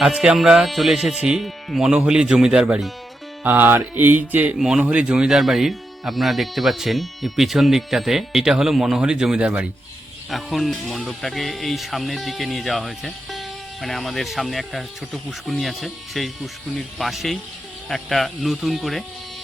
আজকে আমরা চলে এসেছি মনোহলি জমিদার বাড়ি। আর এই যে মনোহলি জমিদার বাড়ির আপনারা দেখতে পাচ্ছেন এই পিছন দিকটাতে এটা হলো মনোহলি জমিদার বাড়ি। এখন মণ্ডপটাকে এই সামনের দিকে নিয়ে যাওয়া হয়েছে। মানে আমাদের সামনে একটা ছোট পুষ্কুনি আছে। সেই পুষ্কুনির পাশেই একটা নতুন করে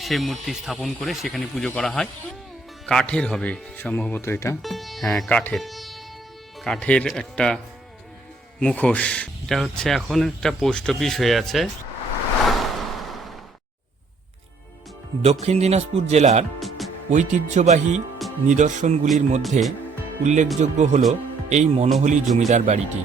সেই মূর্তি স্থাপন করে সেখানে পুজো করা হয়। কাঠের হবে সম্ভবত এটা। হ্যাঁ কাঠের। কাঠের একটা মুখোশ। এটা হচ্ছে এখন একটা পোস্ট অফিস হয়ে আছে। দক্ষিণ দিনাজপুর জেলার ঐতিহ্যবাহী নিদর্শনগুলির মধ্যে উল্লেখযোগ্য হল এই মনোহলি জমিদার বাড়িটি।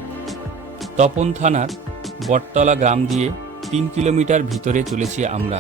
তপন থানার বটতলা গ্রাম দিয়ে তিন কিলোমিটার ভিতরে চলেছি আমরা।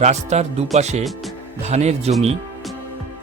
রাস্তার দুপাশে ধানের জমি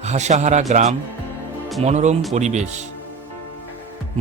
হাসাহারা গ্রাম, মনোরম পরিবেশ।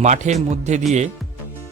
মাঠের মধ্যে দিয়ে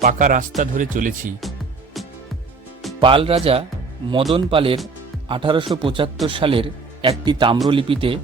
পাকা রাস্তা ধরে চলেছি। পাল রাজা মদন পালের আঠারোশো পঁচাত্তর সালের একটি তাম্রলিপিতে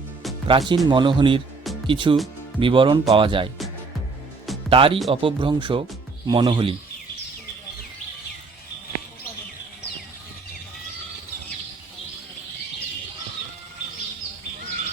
প্রাচীন মনোহনির কিছু বিবরণ পাওয়া যায়। তারই অপভ্রংশ মনোহলি।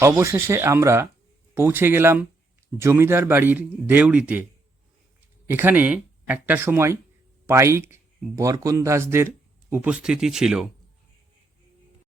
অবশেষে আমরা পৌঁছে গেলাম জমিদার বাড়ির দেউড়িতে। এখানে একটা সময় পাইক বরকন দাসদের উপস্থিতি ছিল।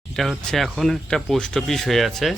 এটা হচ্ছে এখন একটা পোস্ট অফিস হয়ে আছে।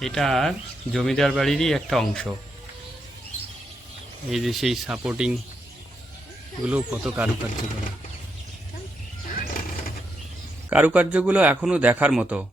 এটা আর জমিদার বাড়িরই একটা অংশ। এই যে সেই সাপোর্টিংগুলো কত কারুকার্য করা কারুকার্যগুলো এখনও দেখার মতো।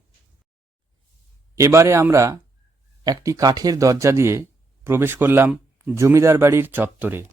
এবারে আমরা একটি কাঠের দরজা দিয়ে প্রবেশ করলাম জমিদার বাড়ির চত্বরে।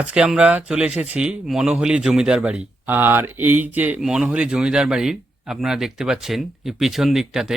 আজকে আমরা চলে এসেছি মনোহলি জমিদার বাড়ি। আর এই যে মনোহলি জমিদার বাড়ির আপনারা দেখতে পাচ্ছেন এই পিছন দিকটাতে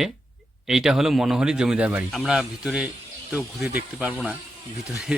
এইটা হলো মনোহলি জমিদার বাড়ি। আমরা ভিতরে তো ঘুরে দেখতে পারব না ভিতরে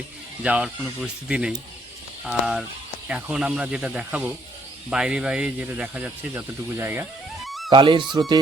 যাওয়ার কোনো পরিস্থিতি নেই। আর এখন আমরা যেটা দেখাবো বাইরে বাইরে যেটা দেখা যাচ্ছে যতটুকু জায়গা। কালের স্রোতে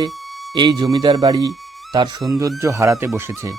এই জমিদার বাড়ি তার সৌন্দর্য হারাতে বসেছে।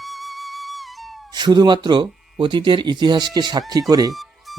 শুধুমাত্র অতীতের ইতিহাসকে সাক্ষী করে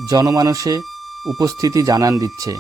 জনমানসে উপস্থিতি জানান দিচ্ছে।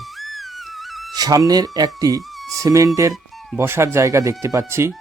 সামনের একটি সিমেন্টের বসার জায়গা দেখতে পাচ্ছি।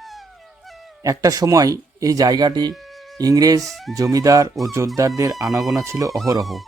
একটা সময় এই জায়গাটি ইংরেজ জমিদার ও জোরদারদের আনাগোনা ছিল অহরহ।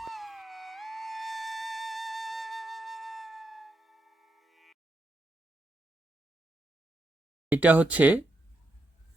এটা হচ্ছে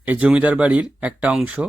এই জমিদার বাড়ির একটা অংশ।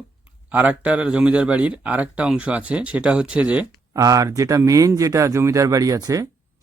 আর একটা জমিদার বাড়ির আর একটা অংশ আছে। সেটা হচ্ছে যে আর যেটা মেন যেটা জমিদার বাড়ি আছে,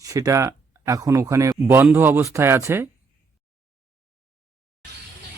সেটা এখন ওখানে বন্ধ অবস্থায় আছে।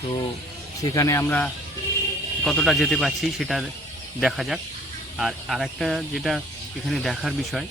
তো সেখানে আমরা কতটা যেতে পারছি সেটা দেখা যাক। আর আরেকটা যেটা এখানে দেখার বিষয়,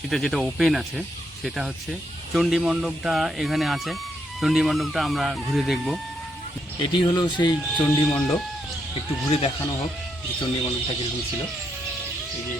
সেটা যেটা ওপেন আছে, সেটা হচ্ছে চণ্ডী মণ্ডপটা এখানে আছে। চণ্ডী মণ্ডপটা আমরা ঘুরে দেখব। এটি হলো সেই চণ্ডী মণ্ডপ। একটু ঘুরে দেখানো হোক যে চণ্ডী মণ্ডপটা কীরকম ছিল। এই যে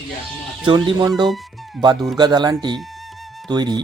এই যে এখনও আছে। চণ্ডী মণ্ডপ বা দুর্গা দালানটি তৈরি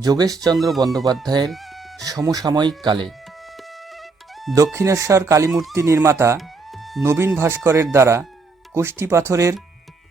যোগেশচন্দ্র বন্দ্যোপাধ্যায়ের সমসাময়িক কালে দক্ষিণেশ্বর কালীমূর্তি নির্মাতা নবীন ভাস্করের দ্বারা কুষ্টি পাথরের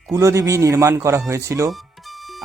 কুলদেবী নির্মাণ করা হয়েছিল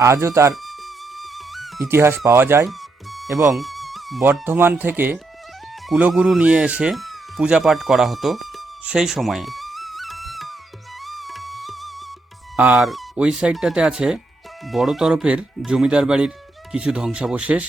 আজও তার ইতিহাস পাওয়া যায় এবং বর্ধমান থেকে কুলগুরু নিয়ে এসে পূজাপাঠ করা হতো সেই সময়ে আর ওই সাইডটাতে আছে বড় তরফের জমিদার বাড়ির কিছু ধ্বংসাবশেষ।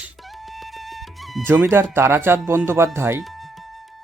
জমিদার তারাচাঁদ বন্দ্যোপাধ্যায়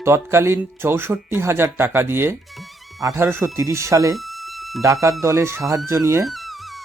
তৎকালীন চৌষট্টি হাজার টাকা দিয়ে আঠারোশো সালে ডাকাত দলের সাহায্য নিয়ে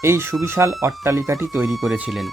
এই সুবিশাল অট্টালিকাটি তৈরি করেছিলেন।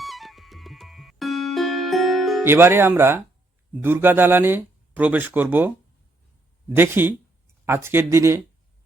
এবারে আমরা দুর্গা দালানে প্রবেশ করব। দেখি আজকের দিনে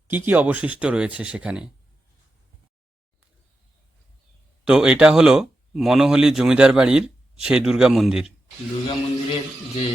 কি কি অবশিষ্ট রয়েছে সেখানে। তো এটা হলো মনোহলি জমিদার বাড়ির সেই দুর্গা মন্দির। দুর্গা মন্দিরের যে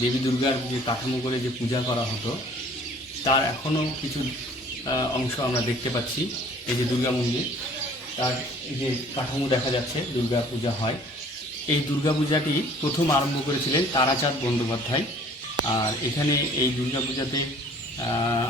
দেবী দুর্গার যে কাঠামো করে যে পূজা করা হতো, তার এখনও কিছু অংশ আমরা দেখতে পাচ্ছি এই যে দুর্গা মন্দির। তার যে কাঠামো দেখা যাচ্ছে, দুর্গা পূজা হয়। এই দুর্গা পূজাটি প্রথম আরম্ভ করেছিলেন তারাচাঁদ বন্দ্যোপাধ্যায়। আর এখানে এই দুর্গা পূজাতে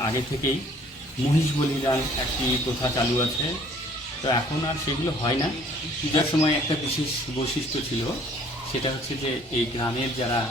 আগে থেকেই মহিষ বলিদান একটি প্রথা চালু আছে। তো এখন আর সেগুলো হয় না। পূজার সময় একটা বিশেষ বৈশিষ্ট্য ছিল সেটা হচ্ছে যে এই গ্রামের যারা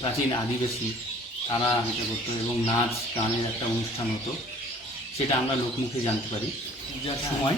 প্রাচীন আদিবাসী তারা এটা করতো এবং নাচ গানের একটা অনুষ্ঠান হতো সেটা আমরা লোকমুখে জানতে পারি। পূজার সময়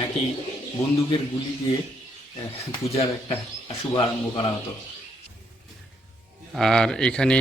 নাকি বন্দুকের গুলি দিয়ে পূজার একটা শুভ আরম্ভ করা হতো। আর এখানে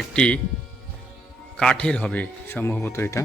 একটি কাঠের হবে সম্ভবত এটা।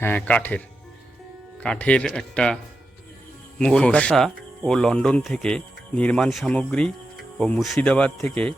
হ্যাঁ কাঠের। কাঠের একটা কলকাতা ও লন্ডন থেকে নির্মাণ সামগ্রী ও মুর্শিদাবাদ থেকে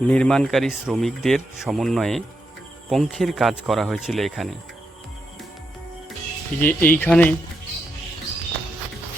নির্মাণকারী শ্রমিকদের সমন্বয়ে পঙ্খের কাজ করা হয়েছিল এখানে। যে এইখানে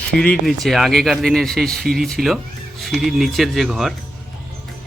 সিঁড়ির নিচে আগেকার দিনের সেই সিঁড়ি ছিল সিঁড়ির নিচের যে ঘর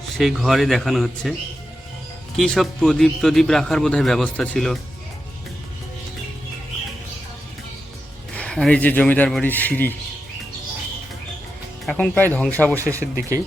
সেই ঘরে দেখানো হচ্ছে। কী সব প্রদীপ প্রদীপ রাখার বোধহয় ব্যবস্থা ছিল? আর এই যে জমিদার বাড়ির সিঁড়ি, এখন প্রায় ধ্বংসাবশেষের দিকেই।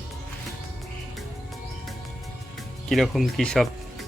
কীরকম কী সব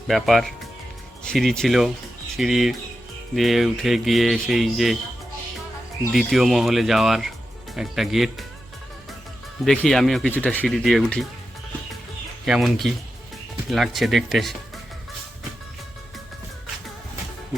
ব্যাপার? সিঁড়ি ছিল, সিঁড়ি দিয়ে উঠে গিয়ে সেই যে দ্বিতীয় মহলে যাওয়ার একটা গেট। দেখি আমিও কিছুটা সিঁড়ি দিয়ে উঠি। কেমন কি লাগছে দেখতে।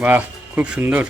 বাহ, খুব সুন্দর।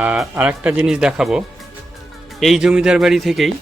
আর আরেকটা জিনিস দেখাবো। এই জমিদার বাড়ি থেকেই,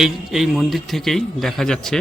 এই এই মন্দির থেকেই দেখা যাচ্ছে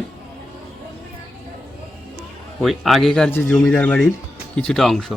ওই আগেকার যে জমিদার বাড়ির কিছুটা অংশ।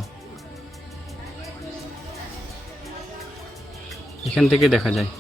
এখান থেকে দেখা যায়।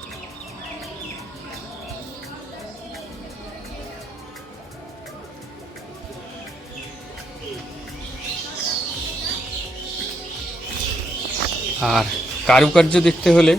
আর কারুকার্য দেখতে হলে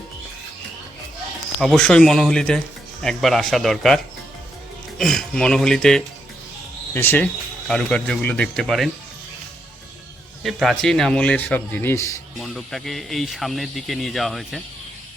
অবশ্যই মনোহলিতে একবার আসা দরকার। মনোহলিতে এসে কারুকার্যগুলো দেখতে পারেন। এই প্রাচীন আমলের সব জিনিস মণ্ডপটাকে এই সামনের দিকে নিয়ে যাওয়া হয়েছে।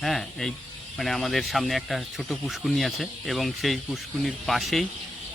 হ্যাঁ এই মানে আমাদের সামনে একটা ছোট পুষ্কুনি আছে এবং সেই পুষ্কুনির পাশেই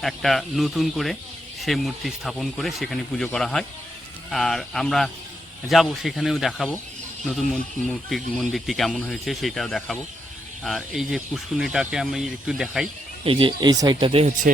একটা নতুন করে সেই মূর্তি স্থাপন করে সেখানে পুজো করা হয়। আর আমরা যাব, সেখানেও দেখাবো। নতুন মন- মূর্তি মন্দিরটি কেমন হয়েছে সেটাও দেখাবো। আর এই যে পুষ্কুনিটাকে আমি একটু দেখাই। এই যে এই সাইডটাতে হচ্ছে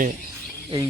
এই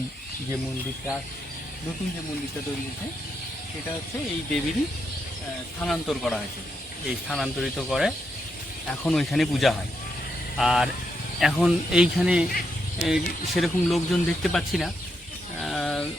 যে মন্দিরটা নতুন যে মন্দিরটা তৈরি হয়েছে সেটা হচ্ছে এই দেবীরই স্থানান্তর করা হয়েছে। এই স্থানান্তরিত করে এখন ওইখানে পূজা হয়। আর এখন এইখানে সেরকম লোকজন দেখতে পাচ্ছি না।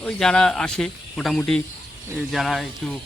ওই যারা আসে মোটামুটি যারা একটু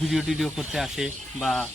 ভিডিও টিডিও করতে আসে বা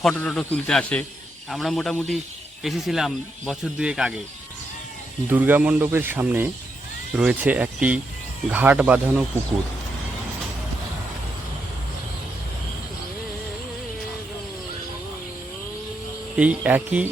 ফটো টটো তুলতে আসে। আমরা মোটামুটি এসেছিলাম বছর দুয়েক আগে। দুর্গা মণ্ডপের সামনে রয়েছে একটি ঘাট বাঁধানো পুকুর। এই একই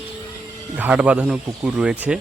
ঘাট বাঁধানো পুকুর রয়েছে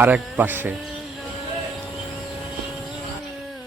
আর এক পাশে।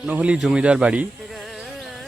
নহলি জমিদার বাড়ি,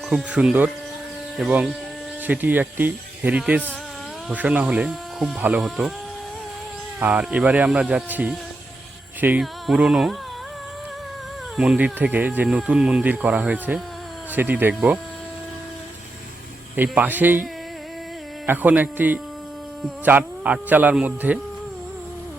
খুব সুন্দর এবং সেটি একটি হেরিটেজ ঘোষণা হলে খুব ভালো হতো। আর এবারে আমরা যাচ্ছি সেই পুরনো মন্দির থেকে যে নতুন মন্দির করা হয়েছে, সেটি দেখব। এই পাশেই এখন একটি চার আটচালার মধ্যে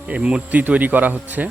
এই মূর্তি তৈরি করা হচ্ছে।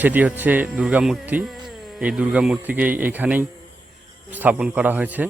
সেটি হচ্ছে দুর্গা মূর্তি। এই দুর্গা মূর্তিকে এইখানেই স্থাপন করা হয়েছে।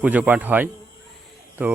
পুজো পাঠ হয়। তো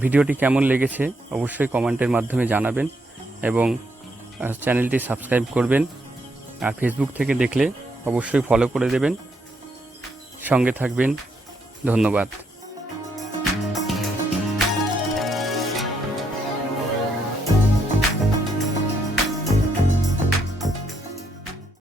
ভিডিওটি কেমন লেগেছে অবশ্যই কমেন্টের মাধ্যমে জানাবেন এবং চ্যানেলটি সাবস্ক্রাইব করবেন। আর ফেসবুক থেকে দেখলে অবশ্যই ফলো করে দেবেন। সঙ্গে থাকবেন। ধন্যবাদ।